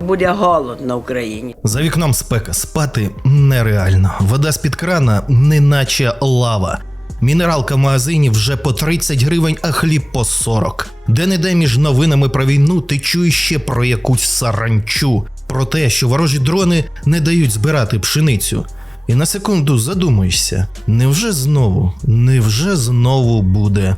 Буде голод на Україні. За вікном спека спати нереально. Вода з-під крана неначе лава. Мінералка в магазині вже по 30 гривень, а хліб по 40. Де-не-де між новинами про війну ти чуєш ще про якусь саранчу, про те, що ворожі дрони не дають збирати пшеницю. І на секунду задумуєшся: невже знову, невже знову буде?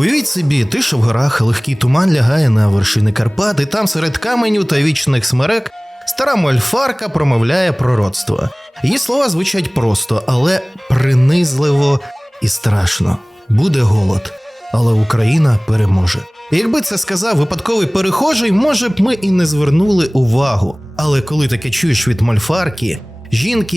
Уявіть собі, тиша в горах, легкий туман лягає на вершини Карпат, і там серед каменю та вічних смерек стара мольфарка промовляє пророцтво. Її слова звучать просто, але принизливо і страшно. Буде голод, але Україна переможе. Якби це сказав випадковий перехожий, може б ми і не звернули увагу. Але коли таке чуєш від мольфарки, жінки,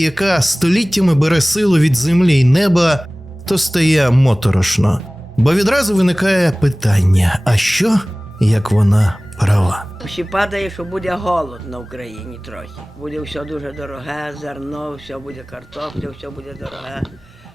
яка століттями бере силу від землі й неба, то стає моторошно. Бо відразу виникає питання: а що, як вона права? Всі падає, що буде голод на Україні трохи. Буде все дуже дороге, зерно, все буде картопля, все буде дороге.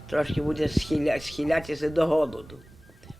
Трошки буде схиля... схилятися до голоду.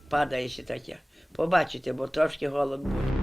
Падає ще таке. Побачите, бо трошки голод буде.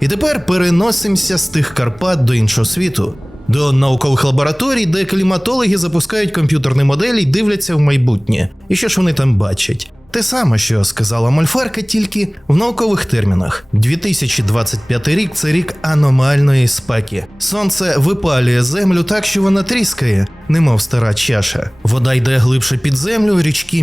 І тепер переносимося з тих Карпат до іншого світу, до наукових лабораторій, де кліматологи запускають комп'ютерні моделі й дивляться в майбутнє. І що ж вони там бачать? Те саме, що сказала Мольфарка, тільки в наукових термінах. 2025 рік це рік аномальної спеки. Сонце випалює землю так, що вона тріскає, немов стара чаша. Вода йде глибше під землю, річки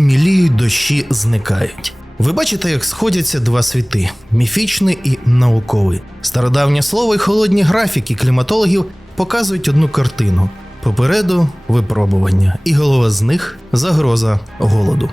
міліють, дощі зникають. Ви бачите, як сходяться два світи міфічний і науковий. Стародавнє слово і холодні графіки кліматологів показують одну картину. Попереду випробування, і голова з них загроза голоду.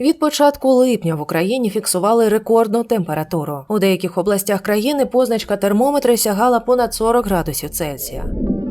Від початку липня в Україні фіксували рекордну температуру. У деяких областях країни позначка термометра сягала понад 40 градусів Цельсія.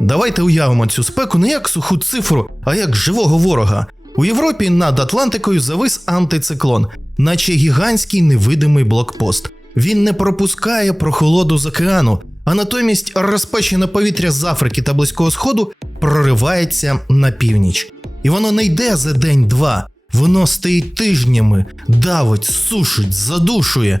Давайте уявимо цю спеку не як суху цифру, а як живого ворога. У Європі над Атлантикою завис антициклон, наче гігантський невидимий блокпост. Він не пропускає прохолоду з океану, а натомість розпечене повітря з Африки та Близького Сходу проривається на північ. І воно не йде за день-два. Воно стоїть тижнями, давить, сушить, задушує.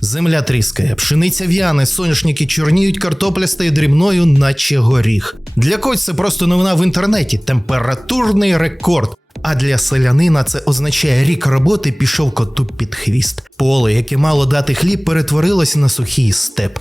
Земля тріскає, пшениця в'яне, соняшники чорніють, картопля стає дрібною, наче горіх. Для когось це просто новина в інтернеті, температурний рекорд. А для селянина це означає рік роботи пішов коту під хвіст. Поле, яке мало дати хліб, перетворилось на сухий степ.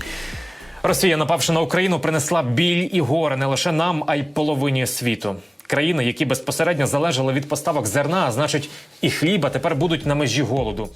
Росія, напавши на Україну, принесла біль і горе не лише нам, а й половині світу. Країни, які безпосередньо залежали від поставок зерна, а значить, і хліба тепер будуть на межі голоду.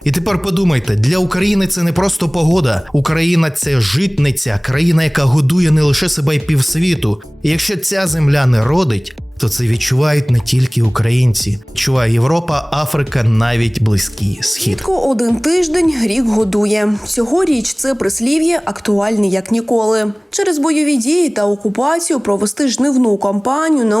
І тепер подумайте, для України це не просто погода. Україна це житниця, країна, яка годує не лише себе й півсвіту. І якщо ця земля не родить, то це відчувають не тільки українці. Чуває Європа, Африка, навіть Близький Схід. Рідко один тиждень рік годує. Цьогоріч це прислів'я актуальне як ніколи. Через бойові дії та окупацію провести жнивну кампанію на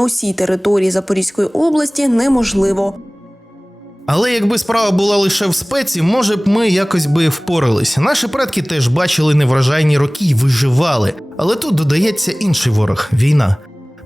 усій території Запорізької області неможливо. Але якби справа була лише в спеці, може б ми якось би впоралися. Наші предки теж бачили неврожайні роки й виживали. Але тут додається інший ворог війна.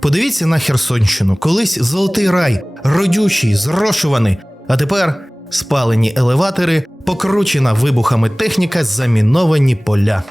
Подивіться на Херсонщину, колись золотий рай, родючий, зрошуваний, а тепер спалені елеватори, покручена вибухами техніка, заміновані поля.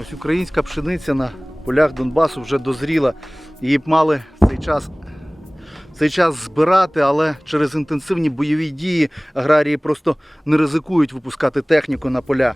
Ось українська пшениця на полях Донбасу вже дозріла. Її б мали цей час, цей час збирати, але через інтенсивні бойові дії аграрії просто не ризикують випускати техніку на поля.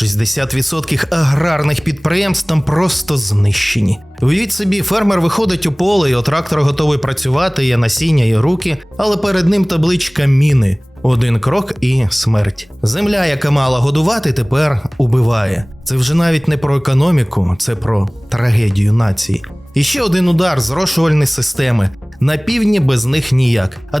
60% аграрних підприємств там просто знищені. Уявіть собі, фермер виходить у поле, його трактор готовий працювати, є насіння і руки, але перед ним табличка міни. Один крок і смерть. Земля, яка мала годувати, тепер убиває. Це вже навіть не про економіку, це про трагедію нації. І ще один удар зрошувальні системи. На півдні без них ніяк. А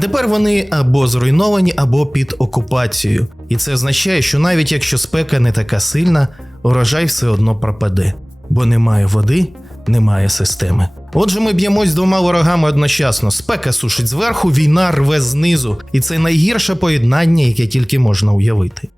тепер вони або зруйновані, або під окупацією. І це означає, що навіть якщо спека не така сильна, урожай все одно пропаде, бо немає води, немає системи. Отже, ми б'ємось двома ворогами одночасно. Спека сушить зверху, війна рве знизу, і це найгірше поєднання, яке тільки можна уявити.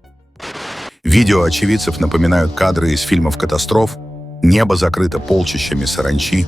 Видео очевидцев напоминают кадры из фильмов катастроф, Небо закрыто полчищами саранчи,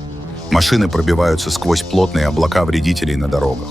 машины пробиваются сквозь плотные облака вредителей на дорогах.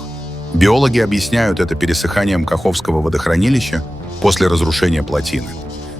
Биологи объясняют это пересыханием Каховского водохранилища после разрушения плотины.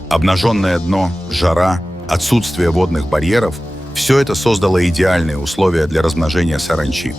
Обнаженное дно, жара, отсутствие водных барьеров – все это создало идеальные условия для размножения саранчи.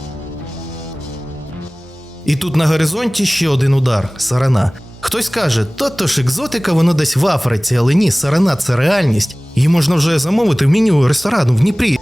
І тут на горизонті ще один удар сарана. Хтось каже, то то ж екзотика, воно десь в Африці, але ні, сарана це реальність. Її можна вже замовити в меню ресторану в Дніпрі.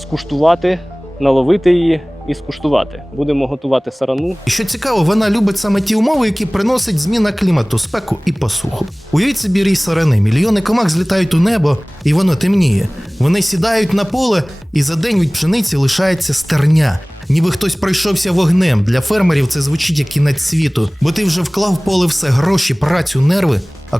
скуштувати, наловити її і скуштувати. Будемо готувати сарану. І що цікаво, вона любить саме ті умови, які приносить зміна клімату, спеку і посуху. Уявіть собі рій сарани. Мільйони комах злітають у небо, і воно темніє. Вони сідають на поле, і за день від пшениці лишається стерня. Ніби хтось пройшовся вогнем. Для фермерів це звучить як кінець світу, бо ти вже вклав в поле все гроші, працю, нерви, а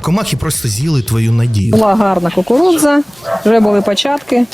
комахи просто з'їли твою надію. Була гарна кукурудза, вже були початки.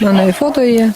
У мене і фото є.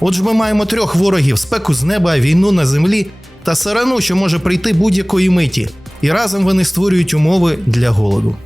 Отже, ми маємо трьох ворогів: спеку з неба, війну на землі та сарану, що може прийти будь-якої миті. І разом вони створюють умови для голоду.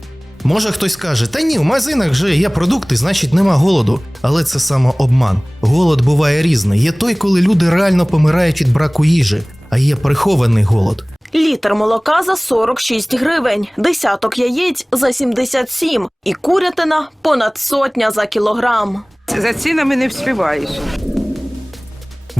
Може хтось каже, та ні, в магазинах вже є продукти, значить нема голоду. Але це самообман. Голод буває різний. Є той, коли люди реально помирають від браку їжі, а є прихований голод. Літр молока за 46 гривень, десяток яєць за 77 і курятина понад сотня за кілограм. За цінами не вспіваєш.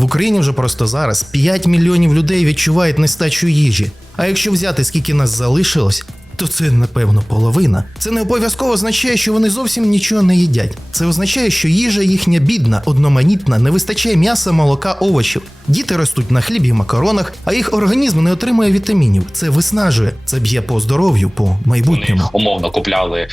В Україні вже просто зараз 5 мільйонів людей відчувають нестачу їжі. А якщо взяти скільки нас залишилось, то це напевно половина. Це не обов'язково означає, що вони зовсім нічого не їдять. Це означає, що їжа їхня бідна, одноманітна, не вистачає м'яса, молока, овочів. Діти ростуть на хлібі макаронах, а їх організм не отримує вітамінів. Це виснажує, це б'є по здоров'ю, по майбутньому. Вони умовно купляли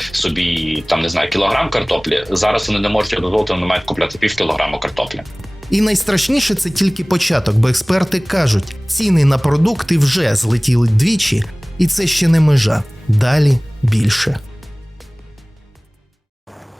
собі там не знаю кілограм картоплі. Зараз вони не можуть дозволити, вони мають купляти пів кілограму картоплі. І найстрашніше це тільки початок, бо експерти кажуть, ціни на продукти вже злетіли двічі, і це ще не межа. Далі більше.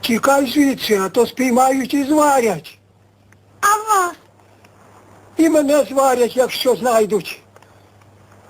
Тікай звідси, а то спіймають і зварять. Ага. І мене зварять, якщо знайдуть.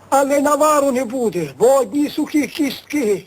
Але навару не буде, бо одні сухі кістки.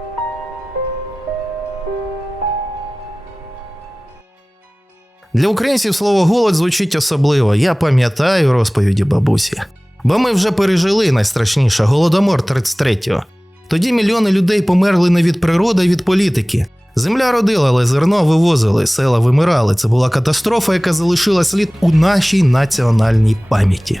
Для українців слово голод звучить особливо. Я пам'ятаю розповіді бабусі. Бо ми вже пережили найстрашніше голодомор 33-го. Тоді мільйони людей померли не від природи, а від політики. Земля родила, але зерно вивозили, села вимирали. Це була катастрофа, яка залишила слід у нашій національній пам'яті.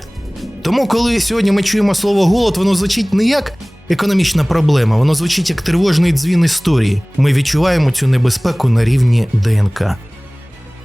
Тому, коли сьогодні ми чуємо слово голод, воно звучить не як економічна проблема, воно звучить як тривожний дзвін історії. Ми відчуваємо цю небезпеку на рівні ДНК.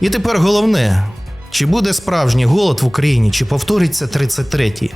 І тепер головне: чи буде справжній голод в Україні, чи повториться 33-й?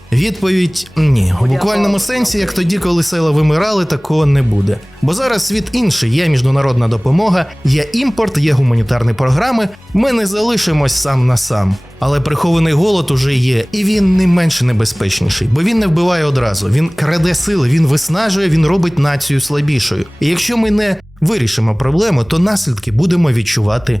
Відповідь ні. У буквальному сенсі, як тоді, коли села вимирали, такого не буде. Бо зараз світ інший, є міжнародна допомога, є імпорт, є гуманітарні програми. Ми не залишимось сам на сам. Але прихований голод уже є, і він не менш небезпечніший, бо він не вбиває одразу. Він краде сили, він виснажує, він робить націю слабішою. І якщо ми не вирішимо проблему, то наслідки будемо відчувати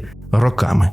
роками.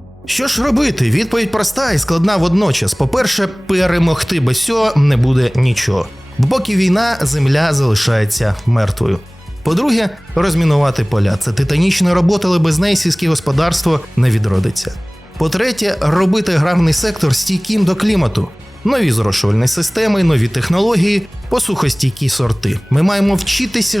Що ж робити? Відповідь проста і складна водночас. По-перше, перемогти без цього не буде нічого. Поки війна, земля залишається мертвою. По-друге, розмінувати поля. Це титанічна робота, але без неї сільське господарство не відродиться. По-третє, робити аграрний сектор стійким до клімату. Нові зрошувальні системи, нові технології, посухостійкі сорти. Ми маємо вчитися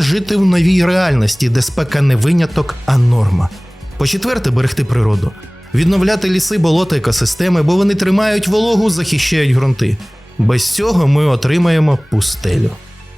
жити в новій реальності, де спека не виняток, а норма. По-четверте, берегти природу. Відновляти ліси, болота, екосистеми, бо вони тримають вологу, захищають ґрунти. Без цього ми отримаємо пустелю.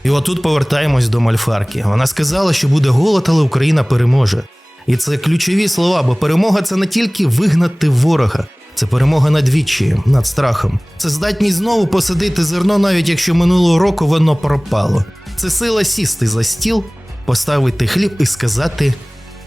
І отут повертаємось до Мальфарки. Вона сказала, що буде голод, але Україна переможе. І це ключові слова, бо перемога це не тільки вигнати ворога, це перемога над відчаєм, над страхом. Це здатність знову посадити зерно, навіть якщо минулого року воно пропало. Це сила сісти за стіл, поставити хліб і сказати: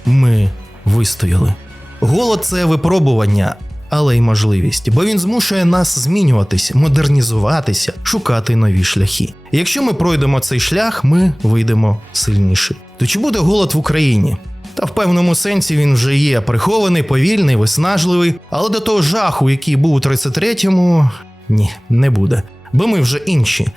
ми вистояли. Голод це випробування, але й можливість, бо він змушує нас змінюватись, модернізуватися, шукати нові шляхи. Якщо ми пройдемо цей шлях, ми вийдемо сильніші. То чи буде голод в Україні? Та в певному сенсі він вже є прихований, повільний, виснажливий, але до того жаху, який був у 33-му, ні, не буде. Бо ми вже інші.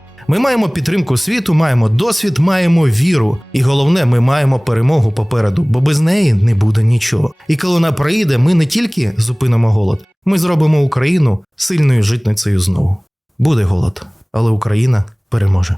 Ми маємо підтримку світу, маємо досвід, маємо віру. І головне, ми маємо перемогу попереду, бо без неї не буде нічого. І коли вона прийде, ми не тільки зупинимо голод, ми зробимо Україну сильною житницею знову. Буде голод, але Україна переможе.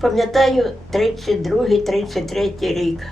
Пам'ятаю 32-33 рік.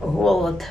Голод.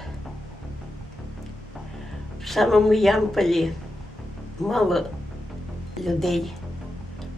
В самому Ямполі мало людей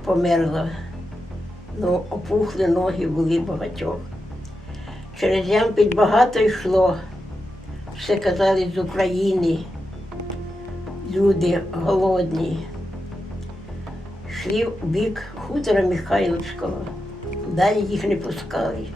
померло. Ну, опухли ноги були багатьох. Через Ямпіль багато йшло. Все казали з України. Люди голодні йшли в бік хутора Михайловського. Далі їх не пускали.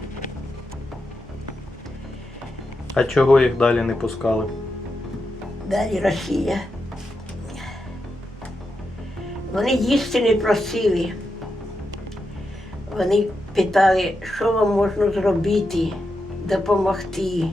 А чого їх далі не пускали? Далі Росія. Вони їсти не просили. Вони питали, що вам можна зробити, допомогти.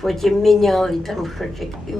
Потім міняли там щось і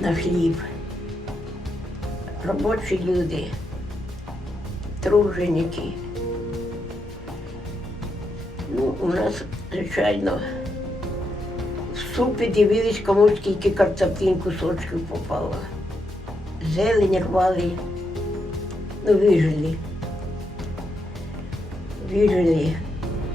на хліб. Робочі люди, труженики. Ну, у нас, звичайно, в супі дивились, кому скільки картоплин кусочків попало. Зелень рвали, ну вижили. Вижили.